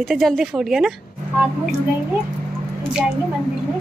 इतने जल्दी फूट गया ना। हाथ मुँह धुलेंगे फिर जाएँगे मंदिर में।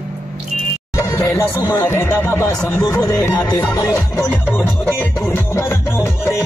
पहला सुमा कहता बाबा शंभु भोलेनाथ हमारे बोले वो जोगी तू मदनो बोले।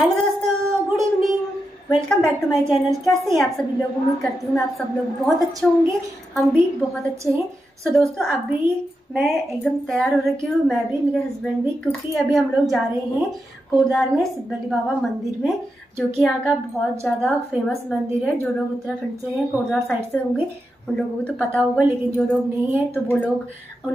हेलो दोस्तों good evening welcome back to my channel कैसे हैं आप सभी लोग? उम्मीद करती हूँ मैं आप सब लोग बहुत अच्छे होंगे। हम भी बहुत अच्छे हैं। सो so, दोस्तों अभी मैं एकदम तैयार हो रखी हूँ। मैं भी, मेरे हस्बैंड भी, क्योंकि अभी हम लोग जा रहे हैं कोरदार में सिद्धली बाबा मंदिर में, जो कि यहाँ का बहुत ज़्यादा फ़ेमस मंदिर है। जो लोग उत्तराखंड से हैं, कोरदार साइड से होंगे, उन लोगों को तो पता होगा, लेकिन जो लोग नहीं हैं तो वो लोग, उन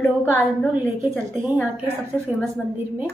लोगों को आज हम लोग लेके चलते हैं यहाँ के सबसे फ़ेमस मंदिर में।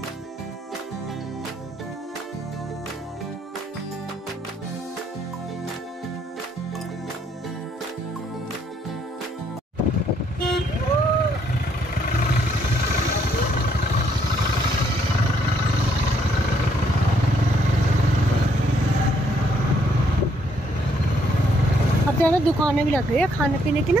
अब ज़्यादा दुकानें भी लग गई है खाने पीने की ना।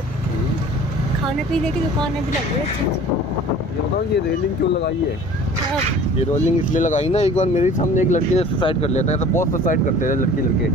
खाने पीने की दुकानें भी लग गई अच्छी ये बताओ ये रेलिंग क्यों लगाई है? हाँ, ये रोलिंग इसलिए लगाई ना एक बार मेरे सामने एक लड़की ने सुसाइड कर लिया था ऐसा बहुत सुसाइड करते हैं लड़की लड़के।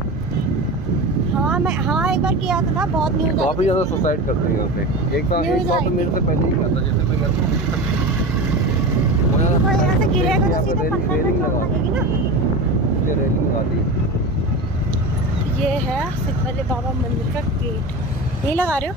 हाँ मैं हाँ एक बार किया था ना बहुत न्यूज़ काफ़ी ज़्यादा सुसाइड करते हैं यहाँ पे एक बार एक बार तो मेरे से पहले ही था जैसे मैं ऐसे गिरेगा तो रेलिंग लगा दी। ये है सिद्धवली बाबा मंदिर का गेट। यही लगा रहे हो?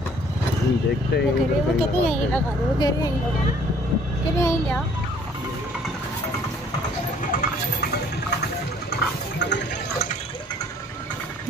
देखते हैं वो कहते हैं यहीं लगा लगा रहे हो कह रहे यहीं लगा रहे कह रहे यहीं लिया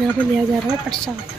यहाँ पे लिया जा रहा है प्रसाद।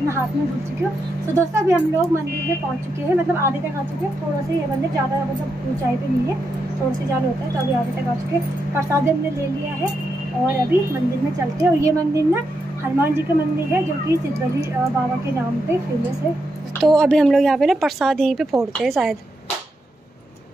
अपना हाथ में धुल चुकी हूँ। तो दोस्तों अभी हम लोग मंदिर में पहुँच चुके हैं। मतलब आधे तक आ चुके हैं। थोड़ा सा ये मंदिर ज़्यादा मतलब ऊंचाई पे नहीं है। थोड़ा सा जाना होता है तो अभी आधे तक आ चुके हैं। प्रसाद हमने ले लिया है और अभी मंदिर में चलते हैं। और ये मंदिर ना हनुमान जी का मंदिर है जो कि सिद्धवली बाबा के नाम पे फ़ेमस है। तो अभी हम लोग यहाँ पे ना प्रसाद यहीं पे फोड़ते हैं शायद।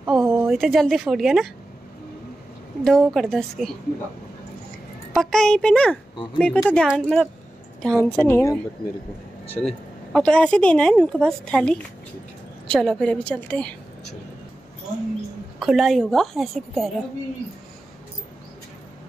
ओहो इतने जल्दी फूट गया ना। दो कर दस के। पक्का यहीं पे ना? हाँ, मेरे को तो ध्यान मतलब ध्यान से नहीं है। चले। और तो ऐसे देना है इनको बस थैली। चलो फिर अभी चलते हैं। खुला ही होगा ऐसे क्यों कह रहे हो?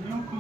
जाओ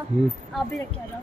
हम्म। आप भी रख के आ जाओ।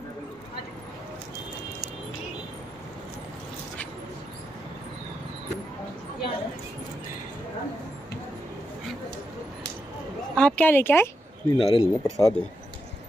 आप क्या लेके आए? नहीं नारियल ना प्रसाद है।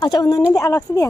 अच्छा उन्होंने भी अलग से दिया?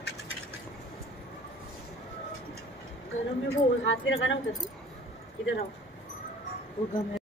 में वो हाथ में लगाना होता था। इधर आओ। वो गम है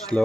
स्लो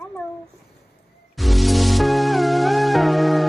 हेलो Música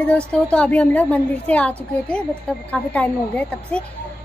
हेलो दोस्तों तो अभी हम लोग मंदिर से आ चुके थे मतलब काफ़ी टाइम हो गया तब से।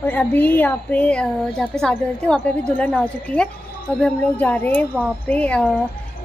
और अभी यहाँ पे जहाँ पे शादी हो रही थी, वहाँ पे अभी दुल्हन आ चुकी है। तो अभी हम लोग जा रहे हैं, वहाँ पे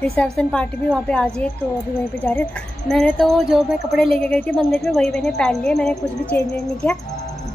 रिसेप्शन पार्टी भी वहाँ पे आ जाए तो अभी वहीं पे जा रहे हैं। मैंने तो जो मैं कपड़े लेके गई थी मंदिर में, वही मैंने पहन लिए, मैंने कुछ भी चेंज नहीं किया।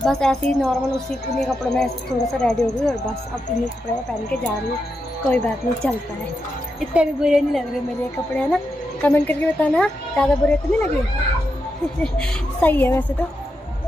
बस ऐसे ही नॉर्मल उसी उन्हीं कपड़ों में थोड़ा सा रेडी हो गई और बस अब इन्हीं कपड़े पहन के जा रही हूँ। कोई बात नहीं, चलता है। इतने भी बुरे नहीं लग रहे मेरे कपड़े, है ना? कमेंट करके बताना, ज़्यादा बुरे तो नहीं लगे? सही है वैसे तो।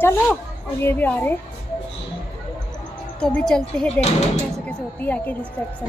चलो, और ये भी आ रहे तो अभी चलते हैं, देखते हैं कैसे कैसे होती है आके रिसेप्शन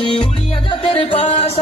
पंछी उड़िया जा तेरे पास।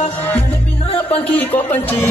बिना पंखी को पंछी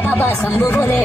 बाबा शंभु भोले